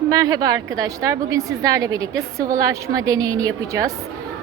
merhaba arkadaşlar. Bugün sizlerle birlikte sıvılaşma deneyini yapacağız.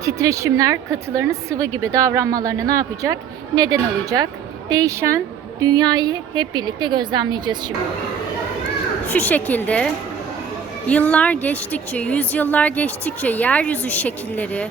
Titreşimler katılarının sıvı gibi davranmalarını ne yapacak? Neden olacak? Değişen dünyayı hep birlikte gözlemleyeceğiz şimdi. Şu şekilde yıllar geçtikçe, yüzyıllar geçtikçe yeryüzü şekilleri,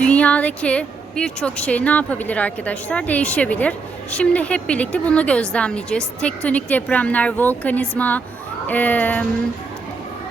dünyadaki birçok şey ne yapabilir arkadaşlar? Değişebilir. Şimdi hep birlikte bunu gözlemleyeceğiz. Tektonik depremler, volkanizma, eee,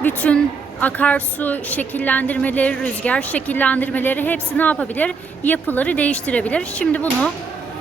bütün akarsu şekillendirmeleri, rüzgar şekillendirmeleri hepsi ne yapabilir? Yapıları değiştirebilir. Şimdi bunu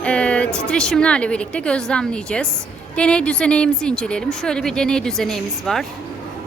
eee, titreşimlerle birlikte gözlemleyeceğiz. Deney düzeneğimizi inceleyelim. Şöyle bir deney düzeneğimiz var.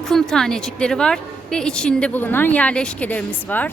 Kum tanecikleri var ve içinde bulunan yerleşkelerimiz var.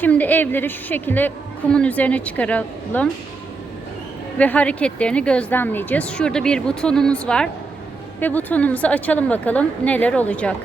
Şimdi evleri şu şekilde kumun üzerine çıkaralım ve hareketlerini gözlemleyeceğiz. Şurada bir butonumuz var ve butonumuzu açalım bakalım neler olacak.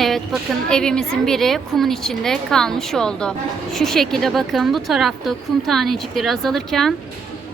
Evet bakın evimizin biri kumun içinde kalmış oldu. Şu şekilde bakın bu tarafta kum tanecikleri azalırken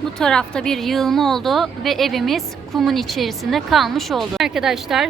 bu tarafta bir yığılma oldu ve evimiz kumun içerisinde kalmış oldu. Arkadaşlar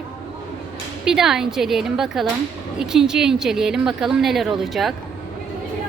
bir daha inceleyelim bakalım. İkinciyi inceleyelim bakalım neler olacak.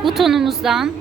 Butonumuzdan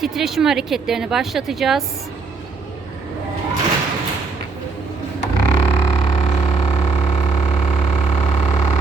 titreşim hareketlerini başlatacağız.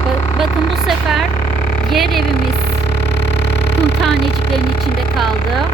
Ba- Bakın bu sefer yer evimiz kum taneciklerin içinde kaldı.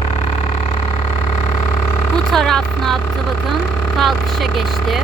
Bu taraf ne yaptı bakın kalkışa geçti.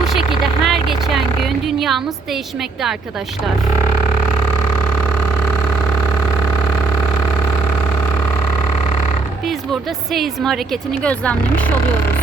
Bu şekilde her geçen gün dünyamız değişmekte arkadaşlar. Biz burada seizm hareketini gözlemlemiş oluyoruz.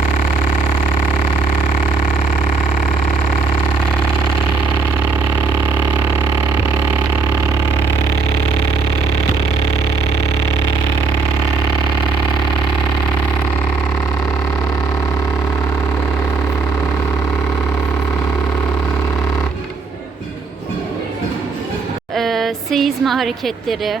E, seizma hareketleri,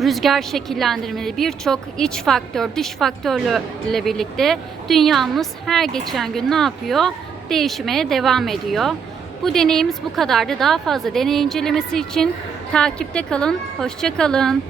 rüzgar şekillendirmeleri, birçok iç faktör, dış faktörle birlikte dünyamız her geçen gün ne yapıyor? Değişmeye devam ediyor. Bu deneyimiz bu kadardı. Daha fazla deney incelemesi için takipte kalın. Hoşça kalın.